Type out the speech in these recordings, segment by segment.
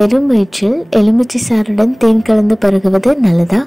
வெறும் வயிற்றில் எலுமிச்சை சாறுடன் தேன் கலந்து பருகுவது நல்லதா?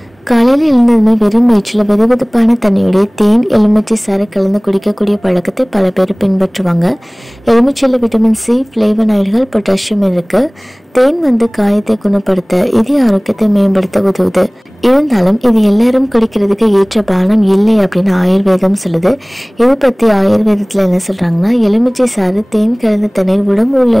காலையில் எழுந்ததுமே வெறும் வயிற்றில் வெதுவெதுப்பான தண்ணியுடைய தேன் எலுமிச்சை சாறு கலந்து குடிக்கக்கூடிய பழக்கத்தை பல பேர் பின்பற்றுவாங்க. எலுமிச்சையில் விட்டமின் சி ஃப்ளேவனாய்டுகள் பொட்டாசியம் இருக்கு. தேன் வந்து காயத்தை குணப்படுத்த இதய ஆரோக்கியத்தை மேம்படுத்த உதவுது. இருந்தாலும் இது எல்லாரும் குடிக்கிறதுக்கு ஏற்ற பானம் இல்லை அப்படின்னு ஆயுர்வேதம் சொல்லுது. இதை பற்றி ஆயுர்வேதத்தில் என்ன சொல்கிறாங்கன்னா எலுமிச்சை சாறு தேன் கலந்த தண்ணீர் உடம்புல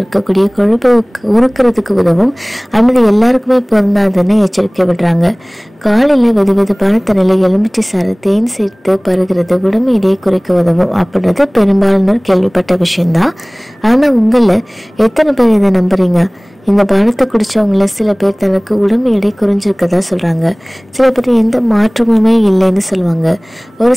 இருக்கக்கூடிய கொழுப்பை உருக்குறதுக்கு உதவும். அல்லது எல்லாருக்குமே பொருந்தாதுன்னு எச்சரிக்கை விடுறாங்க. காலையில் வெது வெதுப்பான தண்ணியில் எலுமிச்சை சாறு தேன் சேர்த்து பருகிறது உடம்பு இடையே குறைக்க உதவும் அப்படின்றது பெரும்பாலானோர் கேள்விப்பட்ட விஷயம்தான். ஆனால் உங்களில் எத்தனை பேர் இதை நம்புறீங்க? இந்த பானத்தை குடித்தவங்கள சில பேர் தனக்கு உடம்பு எடை குறைஞ்சிருக்கதா சொல்றாங்க. சில பேர் எந்த மாற்றமுமே இல்லைன்னு சொல்லுவாங்க. ஒரு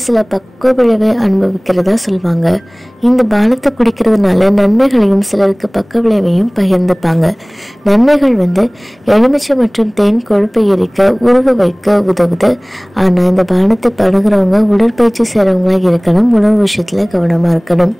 சில பக்குவ விளைவை அனுபவிக்கிறதா சொல்லுவாங்க. இந்த பானத்தை குடிக்கிறதுனால நன்மைகளையும் சிலருக்கு பக்க விளைவையும் பகிர்ந்துப்பாங்க. நன்மைகள் வந்து எலுமிச்சை மற்றும் தேன் கொழுப்பை எரிக்க உருக வைக்க உதவுது. ஆனால் இந்த பானத்தை பழகிறவங்க உடற்பயிற்சி செய்கிறவங்களாக இருக்கணும் உணவு விஷயத்தில் கவனமாக இருக்கணும்.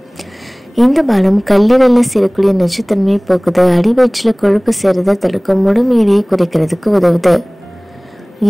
இந்த பானம் கல்லீரலில் சேரக்கூடிய நச்சுத்தன்மையை போக்குது. அடிவயிற்றில் கொழுப்பு சேருதை தடுக்கும் முடுமீடியை குறைக்கிறதுக்கு உதவுது.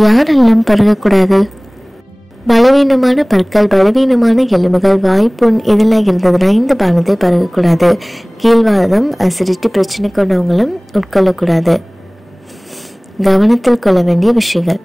யாரெல்லாம் பருகக்கூடாது பலவீனமான பற்கள் பலவீனமான எலும்புகள் வாய்ப்புண் இதெல்லாம் இருந்ததுன்னா இந்த பானத்தை பருகக்கூடாது கீழ்வாதம் அசிடிட்டி பிரச்சனை கொண்டவங்களும் உட்கொள்ளக்கூடாது. கவனத்தில் கொள்ள வேண்டிய விஷயங்கள்.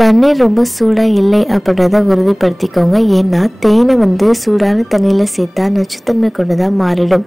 தண்ணீர் ரொம்ப சூடாக இல்லை அப்படின்றத உறுதிப்படுத்திக்கோங்க. ஏன்னா தேனை வந்து சூடான தண்ணியில் சேர்த்தா நச்சுத்தன்மை கொண்டதாக மாறிடும்.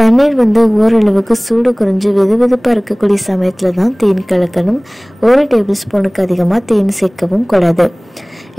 தண்ணீர் வந்து ஓரளவுக்கு சூடு குறைஞ்சு வெதுவெதுப்பாக இருக்கக்கூடிய சமயத்தில் தான் தேன் கலக்கணும். ஒரு டேபிள் ஸ்பூனுக்கு அதிகமாக தேன் சேர்க்கவும் கூடாது.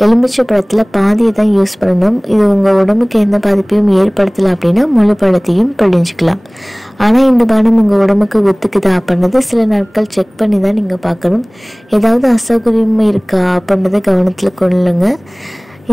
எலுமிச்சை பழத்தில் பாதியை தான் யூஸ் பண்ணணும். இது உங்கள் உடம்புக்கு எந்த பாதிப்பையும் ஏற்படுத்தலை அப்படின்னா முழு பழத்தையும் பிழிஞ்சிக்கலாம் ஆனால் இந்த பானம் உங்கள் உடம்புக்கு ஒத்துக்குதா அப்படின்றத சில நாட்கள் செக் பண்ணி தான் நீங்கள் பார்க்கணும். ஏதாவது அசௌகரியம் இருக்கா அப்படின்றத கவனத்தில் கொள்ளுங்க.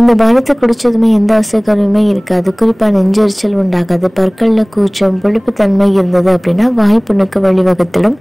இந்த பானத்தை குடிச்சதுமே எந்த அசௌகரியமே இருக்காது. குறிப்பாக நெஞ்செரிச்சல் உண்டாகாது. பற்களில் கூச்சம் புளிப்புத்தன்மை இருந்தது அப்படின்னா வாய்ப்புண்ணுக்கு வழிவகுத்திடும்.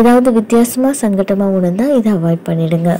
ஏதாவது வித்தியாசமாக சங்கடமாக உணர்ந்தால் இதை அவாய்ட் பண்ணிடுங்க.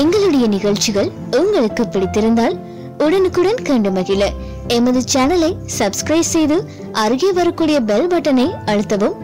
எங்களுடைய நிகழ்ச்சிகள் உங்களுக்கு பிடித்திருந்தால் உடனுக்குடன் கண்டு மகிழ. எமது சேனலை சப்ஸ்கிரைப் செய்து அருகே வரக்கூடிய பெல் பட்டனை அழுத்தவும்.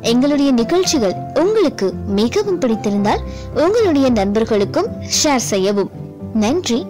எங்களுடைய நிகழ்ச்சிகள் உங்களுக்கு மிகவும் பிடித்திருந்தால் உங்களுடைய நண்பர்களுக்கும் ஷேர் செய்யவும். நன்றி